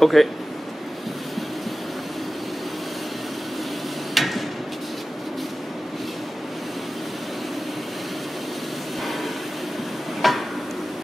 Okay.